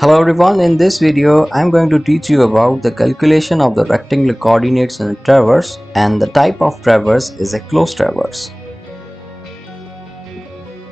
Hello everyone, in this video I'm going to teach you about the calculation of the rectangular coordinates in a traverse and the type of traverse is a closed traverse.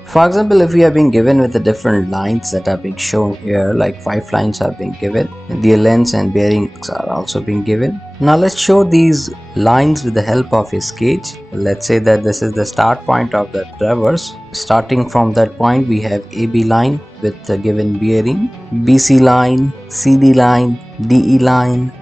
For example, if we have been given with the different lines that are being shown here, like five lines have been given, the lengths and bearings are also being given. Now let's show these lines with the help of a sketch. Let's say that this is the start point of the traverse. Starting from that point, we have AB line with the given bearing, BC line, CD line, DE line,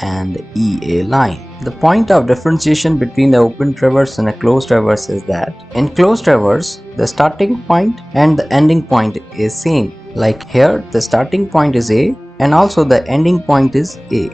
and EA line. The point of differentiation between the open traverse and a closed traverse is that in closed traverse, the starting point and the ending point is same. Like here, the starting point is A and also the ending point is A.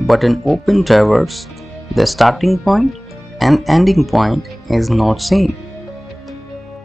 But in open traverse, the starting point and ending point is not same.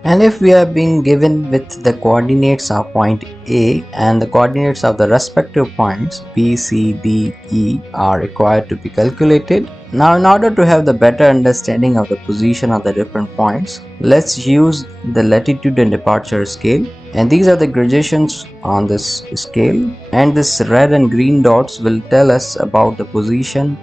And if we are being given with the coordinates of point A and the coordinates of the respective points B, C, D, E are required to be calculated. Now in order to have the better understanding of the position of the different points, let's use the latitude and departure scale and these are the gradations on this scale. And this red and green dots will tell us about the position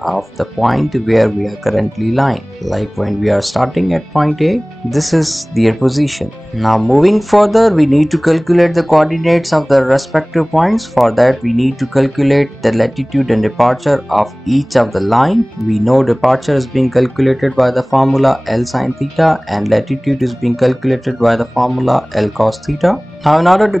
of the point where we are currently lying. Like when we are starting at point A this is their position. Now moving further we need to calculate the coordinates of the respective points. For that we need to calculate the latitude and departure of each of the line. We know departure is being calculated by the formula L sine theta and latitude is being calculated by the formula L cos theta now in order to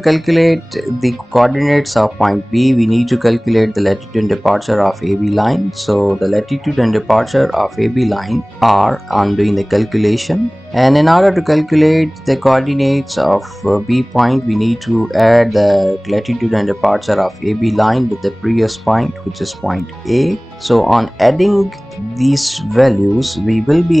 calculate the coordinates of point B, we need to calculate the latitude and departure of AB line. So the latitude and departure of AB line are on doing the calculation. And in order to calculate the coordinates of uh, B point, we need to add the latitude and departure of AB line with the previous point, which is point A. So on adding these values, we will be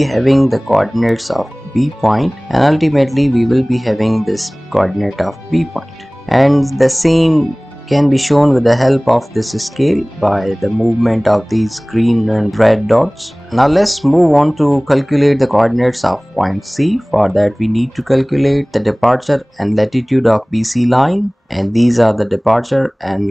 having the coordinates of B point and ultimately we will be having this coordinate of B point. And the same can be shown with the help of this scale by the movement of these green and red dots. Now let's move on to calculate the coordinates of point C. For that we need to calculate the departure and latitude of BC line and these are the departure and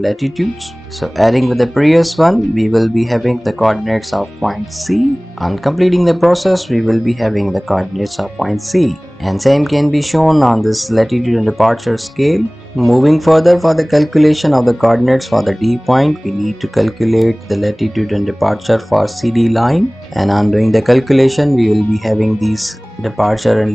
latitudes. So adding with the previous one we will be having the coordinates of point C. On completing the process we will be having the coordinates of point C and same can be shown on this latitude and departure scale Moving further for the calculation of the coordinates for the D point, we need to calculate the latitude and departure for CD line and on doing the calculation we will be having these departure and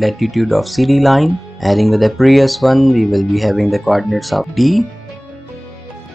latitude of CD line. Adding with the previous one we will be having the coordinates of D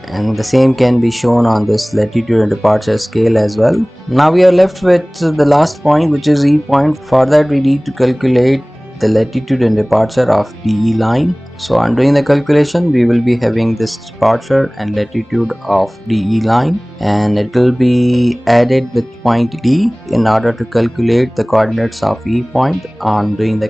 and the same can be shown on this latitude and departure scale as well. Now we are left with the last point which is E point. For that we need to calculate the latitude and departure of DE line. So on doing the calculation we will be having this departure and latitude of DE line and it will be added with point D in order to calculate the coordinates of E point. On doing the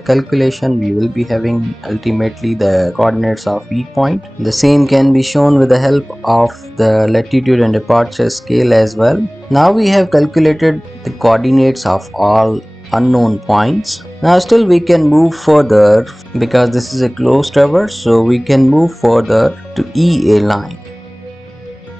calculation we will be having ultimately the coordinates of E point. The same can be shown with the help of the latitude and departure scale as well. Now we have calculated the coordinates of all unknown points now still we can move further because this is a closed traverse so we can move further to EA line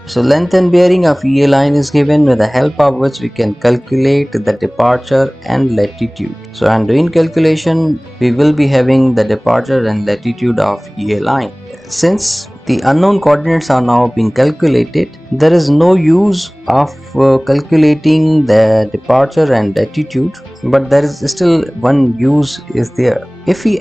so length and bearing of EA line is given with the help of which we can calculate the departure and latitude. So on doing calculation, we will be having the departure and latitude of EA line. Since the unknown coordinates are now being calculated. There is no use of uh, calculating the departure and latitude but there is still one use is there. If we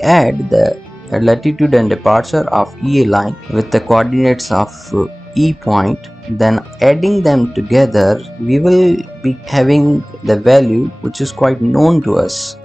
add the latitude and departure of EA line with the coordinates of uh, E point then adding them together we will be having the value which is quite known to us.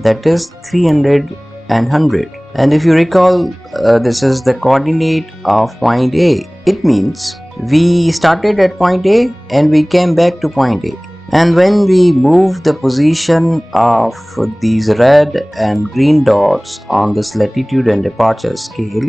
That is 300 and 100 and if you recall uh, this is the coordinate of point A. It means we started at point A and we came back to point A. And when we move the position of these red and green dots on this latitude and departure scale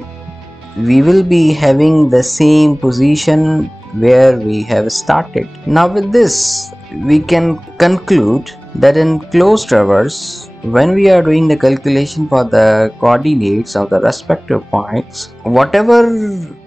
we will be having the same position where we have started. Now with this we can conclude that in closed traverse when we are doing the calculation for the coordinates of the respective points whatever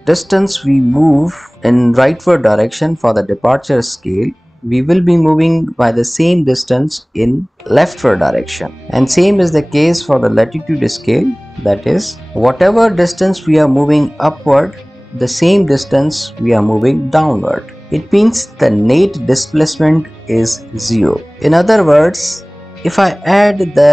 distance we move in rightward direction for the departure scale we will be moving by the same distance in leftward direction. And same is the case for the latitude scale that is whatever distance we are moving upward the same distance we are moving downward. It means the net displacement is zero. In other words if i add the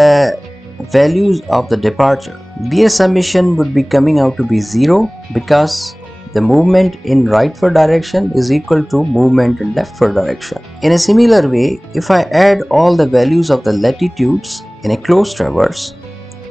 values of the departure their summation would be coming out to be zero because the movement in rightward direction is equal to movement in leftward direction. In a similar way, if I add all the values of the latitudes in a closed traverse,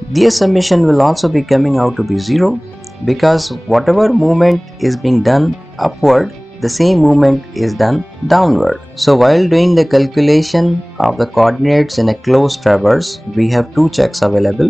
their summation will also be coming out to be 0 because whatever movement is being done upward, the same movement is done downward. So while doing the calculation of the coordinates in a closed traverse, we have two checks available.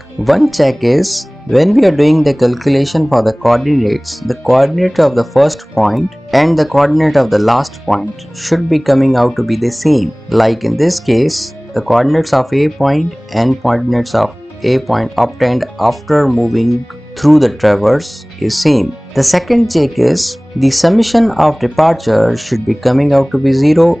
One check is when we are doing the calculation for the coordinates, the coordinate of the first point and the coordinate of the last point should be coming out to be the same. Like in this case, the coordinates of A point and coordinates of A point obtained after moving through the traverse is same. The second check is the summation of departure should be coming out to be 0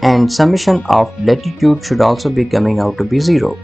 and summation of latitude should also be coming out to be 0.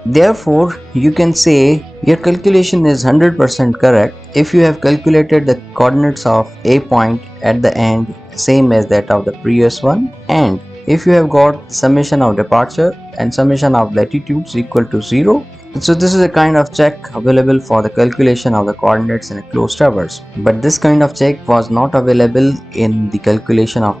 Therefore, you can say your calculation is 100% correct if you have calculated the coordinates of a point at the end same as that of the previous one and if you have got summation of departure and summation of latitudes equal to 0 so this is a kind of check available for the calculation of the coordinates in a closed traverse. But this kind of check was not available in the calculation of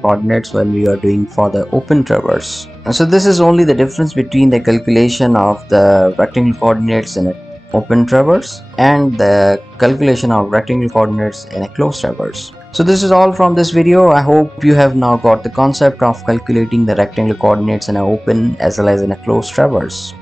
coordinates when we are doing for the open traverse. So this is only the difference between the calculation of the rectangle coordinates in a open traverse and the calculation of rectangle coordinates in a closed traverse. So this is all from this video. I hope you have now got the concept of calculating the rectangle coordinates in an open as well as in a closed traverse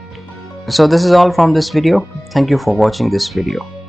so this is all from this video. Thank you for watching this video